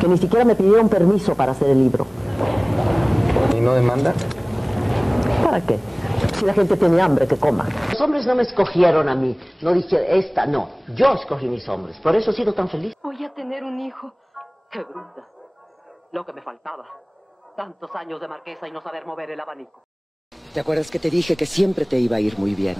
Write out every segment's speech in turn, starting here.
que ni siquiera me pidieron permiso para hacer el libro. ¿Y no demanda? ¿Para qué? Si la gente tiene hambre, que coma. Los hombres no me escogieron a mí. No dije esta, no. Yo escogí mis hombres. Por eso he sido tan feliz. Voy a tener un hijo. ¡Qué bruta! Lo que me faltaba. Tantos años de marquesa y no saber mover el abanico. ¿Te acuerdas que te dije que siempre te iba a ir muy bien?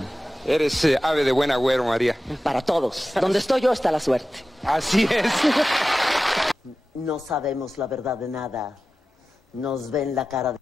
Eres eh, ave de buen agüero, María. Para todos. Donde estoy yo está la suerte. Así es. No sabemos la verdad de nada. Nos ven la cara de...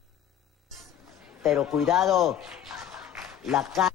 Pero cuidado. La cara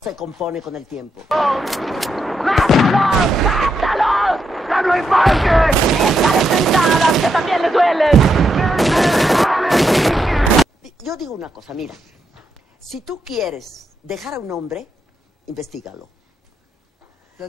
se compone con el tiempo. ¡Mátalos! ¡Mátalos! ¡Ya no sentadas, que también le duelen! Yo digo una cosa, mira. Si tú quieres dejar a un hombre, investigalo.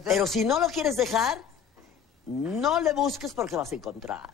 Pero si no lo quieres dejar, no le busques porque vas a encontrar.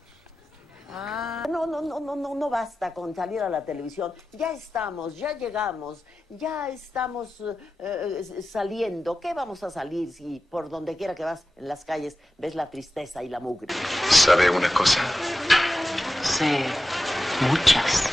No, no, no, no, no, no basta con salir a la televisión. Ya estamos, ya llegamos, ya estamos eh, eh, saliendo. ¿Qué vamos a salir si por donde quiera que vas en las calles ves la tristeza y la mugre? ¿Sabe una cosa? Sí, muchas.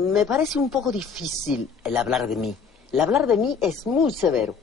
Me parece un poco difícil el hablar de mí. El hablar de mí es muy severo,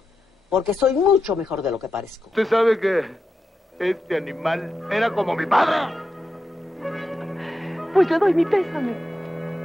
porque soy mucho mejor de lo que parezco. Usted sabe que este animal era como mi padre. Pues le doy mi pésame.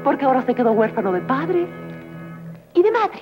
Porque ahora se quedó huérfano de padre y de madre.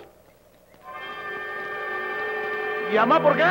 ¿Y mamá por qué?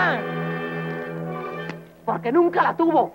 Porque nunca la tuvo.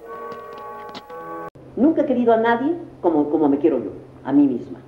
Nunca he querido a nadie como, como me quiero yo, a mí misma.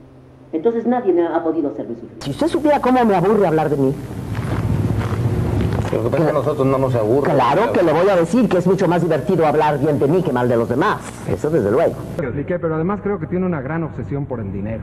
Entonces nadie me ha podido hacerme sufrir. Si usted supiera cómo me aburre hablar de mí. Lo que pasa es que a nosotros no nos aburre. Claro que le voy a decir que es mucho más divertido hablar bien de mí que mal de los demás. Eso desde luego. Lo expliqué, pero además creo que tiene una gran obsesión por el dinero.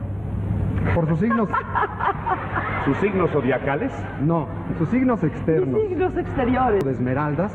Por sus signos... ¿Sus signos zodiacales? No, sus signos externos. Signos exteriores. De esmeraldas,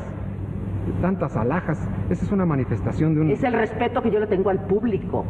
de tantas alhajas. Esa es una manifestación de un... Es el respeto que yo le tengo al público.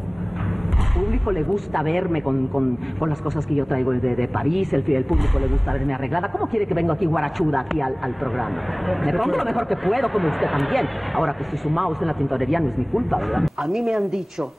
Público le gusta verme con, con- con las cosas que yo traigo de, de París, el, el público le gusta verme arreglada. ¿Cómo quiere que venga aquí guarachuda aquí al, al programa? Me pongo lo mejor que puedo, como usted también. Ahora que estoy sumado usted en la tintorería no es mi culpa, ¿verdad? A mí me han dicho,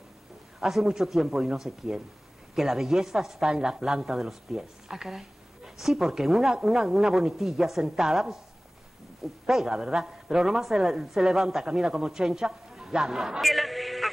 hace mucho tiempo y no sé quién, que la belleza está en la planta de los pies. Ah, caray. Sí, porque una, una, una bonitilla sentada, pues, pega, ¿verdad? Pero nomás se, se levanta, camina como chencha, ya no.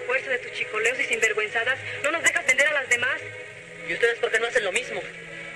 Fuerza de tus chicoleos y sinvergüenzadas, ¿no nos dejas vender a las demás? ¿Y ustedes por qué no hacen lo mismo?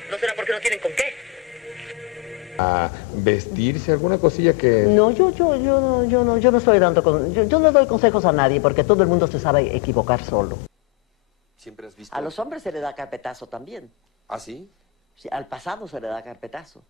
¿No será porque no tienen con qué? A vestirse, alguna cosilla que... No, yo, yo, yo, no- yo, no, yo no estoy dando, con- yo, yo no doy consejos a nadie porque todo el mundo se sabe equivocar solo. ¿Siempre has visto? A los hombres se le da carpetazo también. ¿Ah, sí? Sí, al pasado se le da carpetazo.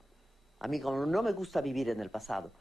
A mí como no me gusta vivir en el pasado,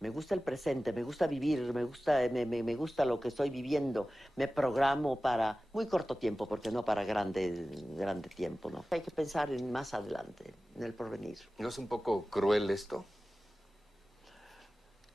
me gusta el presente, me gusta vivir, me gusta, me, me- me gusta lo que estoy viviendo. Me programo para muy corto tiempo, porque no para grande, grande tiempo, ¿no? Hay que pensar en más adelante, en el porvenir. ¿No es un poco cruel esto?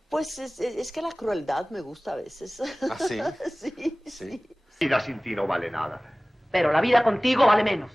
Pues es, es- es que la crueldad me gusta a veces. ¿Ah, sí? sí, Sí. Vida sin ti no vale nada. Pero la vida contigo vale menos.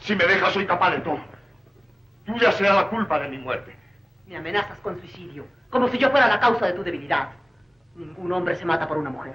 Si me dejas, soy capaz de todo. Tuya será la culpa de mi muerte. Me amenazas con suicidio, como si yo fuera la causa de tu debilidad. Ningún hombre se mata por una mujer.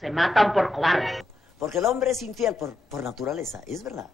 Se matan por cobardes. Porque el hombre es infiel por, por naturaleza, es verdad.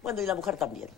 Bueno, y la mujer también.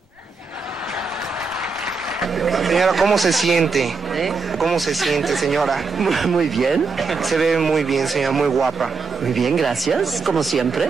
Señora, ¿cómo se siente? ¿Eh? ¿Cómo se siente, señora? Muy bien, Se ve muy bien, señora, muy guapa. muy bien, gracias, como siempre.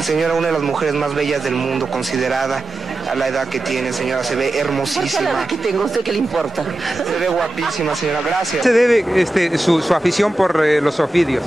Señora, una de las mujeres más bellas del mundo, considerada a la edad que tiene, señora, se ve ¿Por qué la hermosísima. edad que tengo? ¿A usted qué le importa? Se ve guapísima, señora, gracias. se debe este, su, su afición por eh, los ofidios?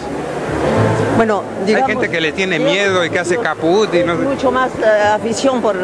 Bueno, digamos... Hay gente que le tiene digamos, miedo y que hace caput y no sé. Mucho más eh, afición por,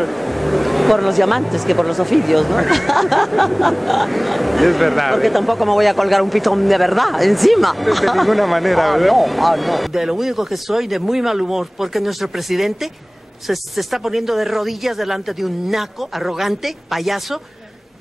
por los diamantes que por los ofidios, ¿no? Es verdad. Porque tampoco me voy a colgar un pitón de verdad encima. De ninguna manera, Ah, ¿verdad? no, ah, no. De lo único que soy de muy mal humor, porque nuestro presidente se, se está poniendo de rodillas delante de un naco, arrogante, payaso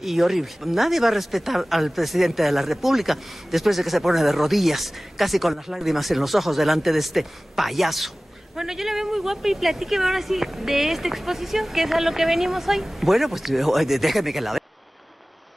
y horrible. Nadie va a respetar al presidente de la República después de que se pone de rodillas, casi con las lágrimas en los ojos delante de este payaso. Bueno, yo la veo muy guapa y platíqueme ahora sí de esta exposición, que es a lo que venimos hoy. Bueno, pues eh, déjeme que la vea.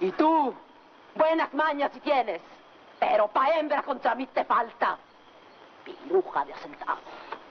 Y tú, buenas mañas si tienes, pero pa' hembra contra mí te falta. Piluja de asentado.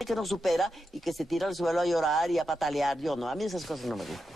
Que no supera y que se tira al suelo a llorar y a patalear. Yo no, a mí esas cosas no me gustan.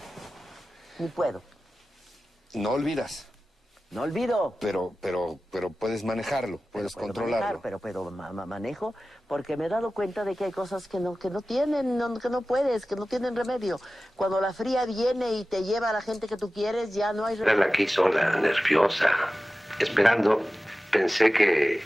Ni puedo. No olvidas, No olvido. pero, pero, pero puedes manejarlo, puedes controlarlo. manejar, pero pero ma- ma- manejo porque me he dado cuenta de que hay cosas que no que no tienen no- que no puedes que no tienen remedio cuando la fría viene y te lleva a la gente que tú quieres ya no hay remedio Verla aquí sola, nerviosa, esperando, pensé que...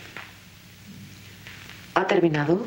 ¿Ha terminado?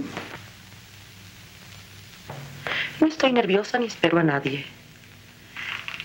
No estoy nerviosa ni espero a nadie.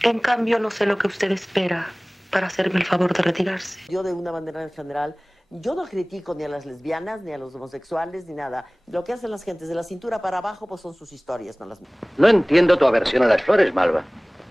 En cambio, no sé lo que usted espera para hacerme el favor de retirarse. yo de una manera en general yo no critico ni a las lesbianas ni a los homosexuales ni nada lo que hacen las gentes de la cintura para abajo pues son sus historias no las mías. No entiendo tu aversión a las flores, Malva.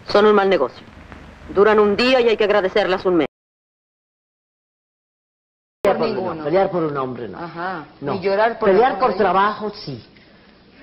Son un mal negocio. Duran un día y hay que agradecerlas un mes. Pelear por, un, pelear por un hombre, no. Ajá. No. Y llorar por Pelear el por trabajo, sí.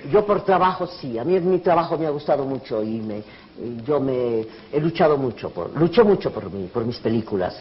Yo por trabajo, sí. A mí mi trabajo me ha gustado mucho y me, yo me he luchado mucho, por, luché mucho por, mí, por mis películas,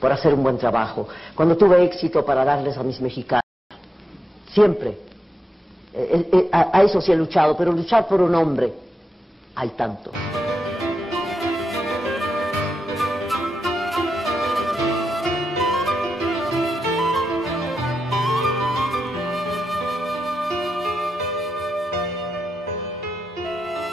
por hacer un buen trabajo. Cuando tuve éxito para darles a mis mexicanos, siempre. Eh, eh, eh, a, a eso sí he luchado, pero luchar por un hombre, hay tanto.